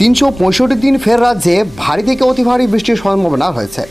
তিনশো পঁয়ষট্টি দিন ফের রাজ্যে ভারী থেকে অতি ভারী বৃষ্টির সম্ভাবনা রয়েছে।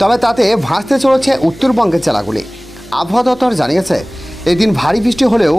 তবে তাতে ভাসতে চলেছে উত্তরবঙ্গের জেলাগুলি। আবহাওয়া দপ্তর জানিয়েছে এদিন ভারী বৃষ্টি হলেও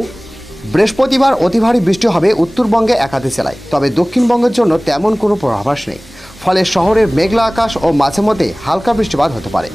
বৃহস্পতিবার অতি ভারী বৃষ্টি হবে উত্তরবঙ্গে একাধিক জেলায়। তবে দক্ষিণবঙ্গের জন্য তেমন কোনো পূর্বাভাস নেই। ফলে শহরের মেঘলা আকাশ ও মাঝে মধ্যে হালকা বৃষ্টিপাত হতে পারে।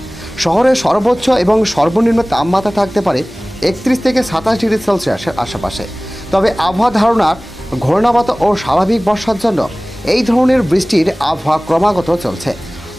শহরের সর্বোচ্চ এবং সর্বনিম্ন তাপমাত্রা থাকতে পারে একত্রিশ থেকে সাতাশ ডিগ্রি সেলসিয়াসের আশেপাশে। তবে আবহাওয়া ধারণার ঘূর্ণাবত ও স্বাভাবিক বর্ষার জন্য এই ধরনের বৃষ্টির আবহাওয়া ক্রমাগত চলছে।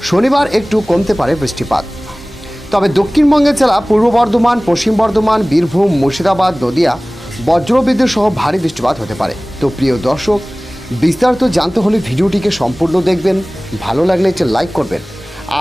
শনিবার একটু কমতে পারে বৃষ্টিপাত। তবে দক্ষিণবঙ্গের জেলা পূর্ব বর্ধমান, পশ্চিম বর্ধমান, বীরভূম, মুর্শিদাবাদ, নদিয়া, বজ্রবিদ্যুৎ সহ ভারী বৃষ্টিপাত হতে পারে। তো প্রিয় দর্শক, বিস্তারিত জানতে হলে ভিডিওটিকে সম্পূর্ণ দেখবেন, ভালো লাগলে একটি লাইক করবেন।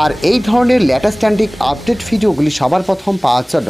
আর এই ধরনের লেটেস্ট স্ট্যান্ডিক আপডেট ভিডিওগুলি সবার প্রথম পাওয়ার জন্য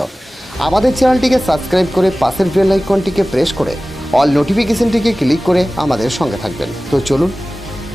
আমাদের চ্যানেলটিকে সাবস্ক্রাইব করে পাশের বেল আইকনটিকে প্রেস করে অল নোটিফিকেশনটিকে ক্লিক করে আমাদের সঙ্গে থাকবেন। তো চলুন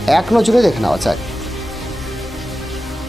এক নজরে দেখে নেওয়া যায়।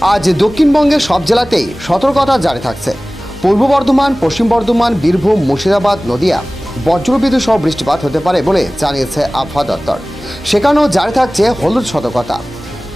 আজ দক্ষিণবঙ্গের সব জেলাতেই সতর্কতা জারি থাকছে। পূর্ব বর্ধমান, পশ্চিম বর্ধমান, বীরভূম, মুর্শিদাবাদ, নদিয়া বজ্রবিদ্যুৎ সহ বৃষ্টিপাত হতে পারে বলে জানিয়েছে আবহাওয়া দপ্তর। সেখানেও জারি থাকছে হলুদ সতর্কতা।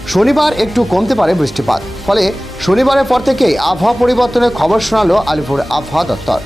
শনিবার একটু কমতে পারে বৃষ্টিপাত। ফলে শনিবারের পর থেকেই আবহাওয়া পরিবর্তনের খবর শোনালো আলিপুর আবহাওয়া দপ্তর।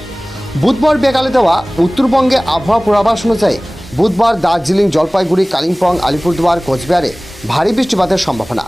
বুধবার বেকালে দেওয়া উত্তরবঙ্গে আবহাওয়া পূর্বাভাস অনুযায়ী বুধবার দার্জিলিং জলপাইগুড়ি, কালিম্পং, আলিপুরদুয়ার, কোচবিহারে ভারী বৃষ্টিপাতের সম্ভাবনা।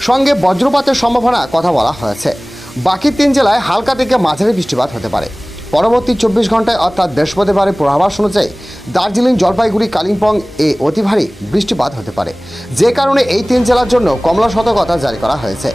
সঙ্গে বজ্রপাতের সম্ভাবনা কথা বলা হয়েছে। বাকি তিন জেলায় হালকা থেকে মাঝারি বৃষ্টিপাত হতে পারে। পরবর্তী চব্বিশ ঘন্টায় অর্থাৎ বৃহস্পতিবারের পূর্বাভাস অনুযায়ী দার্জিলিং, জলপাইগুড়ি, কালিম্পং এ অতি ভারী বৃষ্টিপাত হতে পারে। যে কারণে এই তিন জেলার জন্য কমলা সতর্কতা জারি করা হয়েছে।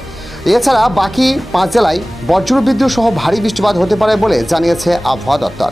এছাড়া বাকি পাঁচ জেলায় বজ্রবিদ্যুৎ সহ ভারী বৃষ্টিপাত হতে পারে বলে জানিয়েছে আবহাওয়া দপ্তর।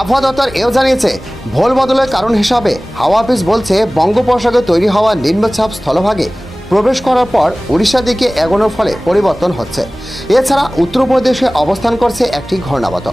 আবহাওয়া দপ্তর এও জানিয়েছে, ভোল বদলের কারণ হিসাবে হাওয়া অফিস বলছে বঙ্গোপসাগরে তৈরি হওয়া নিম্নচাপ স্থলভাগে প্রবেশ করার পর উড়িষ্যার দিকে এগোনোর ফলে পরিবর্তন হচ্ছে। এছাড়া উত্তরপ্রদেশে অবস্থান করছে একটি ঘূর্ণাবত।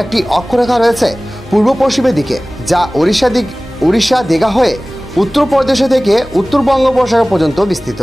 একটি অক্ষরেখা রয়েছে পূর্ব পশ্চিমের দিকে, যা উড়িষ্যা দিক উড়িষ্যা দীঘা হয়ে উত্তরপ্রদেশে থেকে উত্তর বঙ্গোপসাগর পর্যন্ত বিস্তৃত।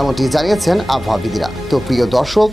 এমনটি জানিয়েছেন আবহাওয়াবিদরা। তো প্রিয় দর্শক,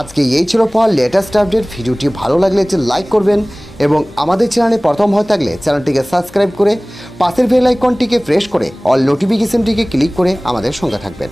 আজকে এই ছিল পর লেটেস্ট আপডেট ভিডিওটি ভালো লাগলে লাইক করবেন এবং আমাদের চ্যানেলে প্রথম হয়ে থাকলে চ্যানেলটিকে সাবস্ক্রাইব করে পাশের বেল আইকনটিকে প্রেস করে অল নোটিফিকেশনটিকে ক্লিক করে আমাদের সঙ্গে থাকবেন।